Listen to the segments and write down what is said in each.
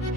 Thank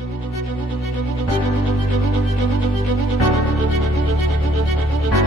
you.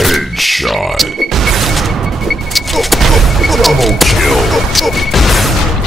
Headshot. Double kill.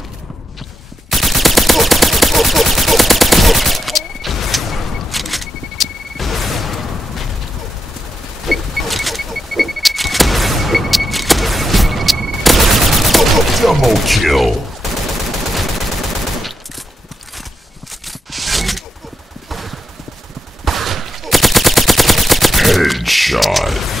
Headshot.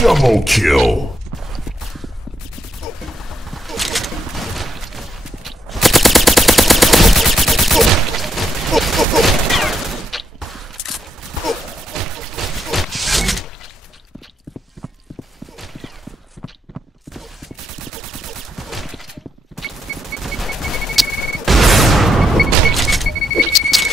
Double kill.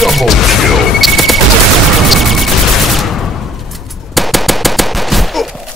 Double kill.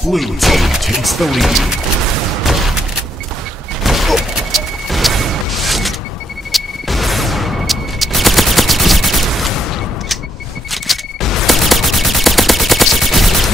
Blue team takes the lead.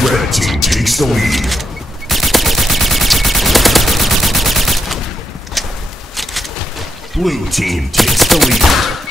Red team takes the lead. Blue team takes the lead.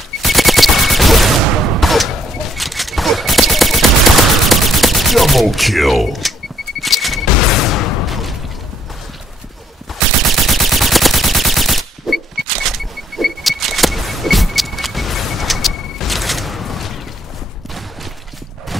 Double kill.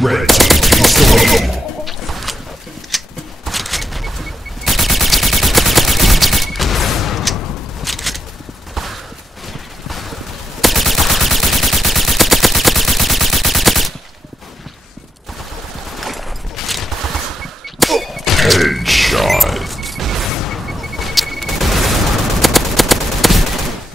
Red team takes the lead.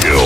Kill.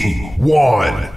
Red team won.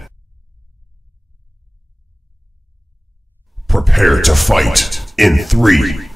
Prepare to fight in three,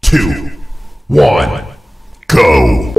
two, one, go.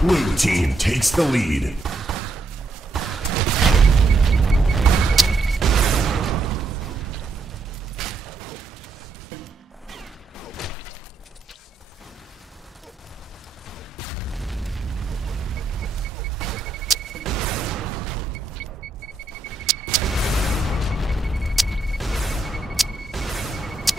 Blue team takes the lead.